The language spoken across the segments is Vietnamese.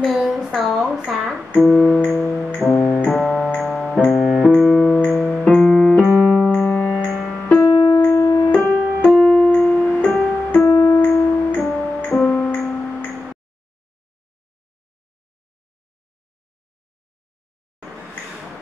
หนึ่งสองสาม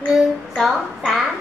หนึ่งสองสาม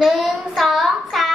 หนึ่งสองสา